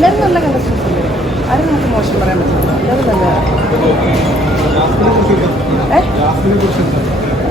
എല്ലാവരും നല്ല കണ്ടസ്റ്റൻസ് ഉണ്ട്. ആരും നമുക്ക് മോശം പറയാൻ പറ്റില്ല. എല്ലാവരും നല്ല ഏ?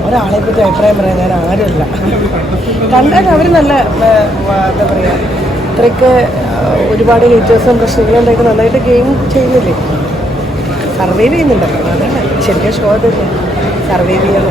ഒരാളെ പറ്റി അഭിപ്രായം പറയാൻ ഞാൻ ആരുമില്ല. കണ്ടാൽ അവർ നല്ല എന്താ പറയുക ഇത്രയ്ക്ക് ഒരുപാട് ഹീറ്റേഴ്സും പ്രശ്നങ്ങളും ഉണ്ടായിട്ട് നന്നായിട്ട് ഗെയിം ചെയ്യുന്നില്ലേ? സർവൈവ് ചെയ്യുന്നുണ്ടല്ലോ. അതാണ് ശരിക്കും ഷോ തന്നെ. സർവൈവ് ചെയ്യാൻ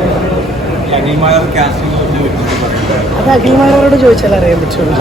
അത് അഖിൽമാരോട് ചോദിച്ചാൽ അറിയാൻ പറ്റുള്ളൂ.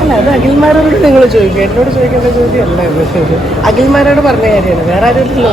അല്ല അത് അഖിൽമാരോട് നിങ്ങൾ ചോദിക്കുക എന്നോട് ചോദിക്കേണ്ട ചോദ്യമല്ല അഖിൽമാരോട് പറഞ്ഞ കാര്യമാണ്. വേറെ ആരും പറയുന്നതല്ല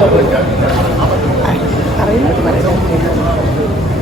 അറിയുന്നത് പറയാം.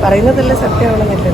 പറയുന്നതല്ലേ സത്യമാണെന്നല്ലേ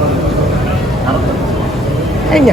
കഴിഞ്ഞ?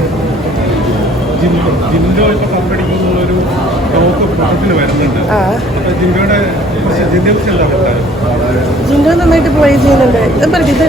ജിൻഡോ നന്നായിട്ട് പ്ലേ ചെയ്യുന്നുണ്ട്. ഇത് പറഞ്ഞു ഇത്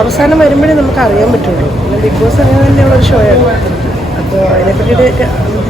അവസാനം വരുമ്പോഴേ നമുക്ക് അറിയാൻ പറ്റുള്ളൂ. ബിഗ് ബോസ് അങ്ങനെ തന്നെയുള്ള ഒരു ഷോയാണ് അപ്പോൾ അതിനെപ്പറ്റിയിട്ട്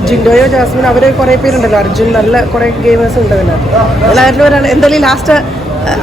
ജിൻഡോയോ ജാസ്മിൻ അവരെ കുറേ പേരുണ്ടല്ലോ. അർജുൻ നല്ല കുറേ ഗെയിമേഴ്സ് ഉണ്ട് അതിനകത്ത്. എല്ലാവരിലും ഒരാൾ എന്തായാലും ലാസ്റ്റ്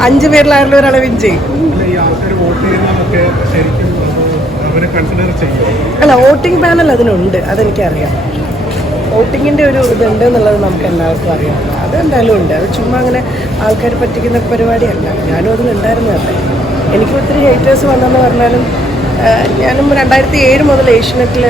അഞ്ച് പേരിലായിരുന്നു ഒരാളെ വിൻ ചെയ്യും. അല്ല വോട്ടിംഗ് പാനൽ അതിനുണ്ട്. അതെനിക്കറിയാം. വോട്ടിങ്ങിന്റെ ഒരു ഇതുണ്ട് എന്നുള്ളത് നമുക്ക് എല്ലാവർക്കും അറിയാം. അതെന്തായാലും ഉണ്ട്. അത് ചുമ്മാ അങ്ങനെ ആൾക്കാർ പറ്റിക്കുന്ന പരിപാടിയല്ല. ഞാനും അതിലുണ്ടായിരുന്നതല്ലേ എനിക്ക് ഒത്തിരി ഹേറ്റേഴ്സ് വന്നെന്ന് പറഞ്ഞാലും ഞാനും രണ്ടായിരത്തി ഏഴ് മുതൽ ഏഷ്യനെറ്റിൽ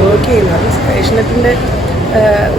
വർക്ക് ചെയ്യുന്നതാണ് ഏഷ്യനെറ്റിന്റെ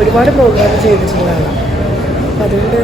ഒരുപാട് പ്രോഗ്രാം ചെയ്തിട്ടുള്ളതാണ്. അപ്പം അതുകൊണ്ട്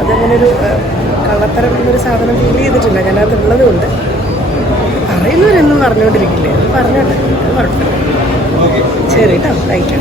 അതങ്ങനൊരു അതങ്ങനെ ഒരു കള്ളത്തരം എന്നൊരു സാധനം ഫീൽ ചെയ്തിട്ടില്ല. ഞാൻ അതുള്ളത് കൊണ്ട് പറയുന്നവരെന്നും പറഞ്ഞുകൊണ്ടിരിക്കില്ലേ പറഞ്ഞോട്ടെ. കുഴപ്പമില്ല ശരി കേട്ടോ താങ്ക് യു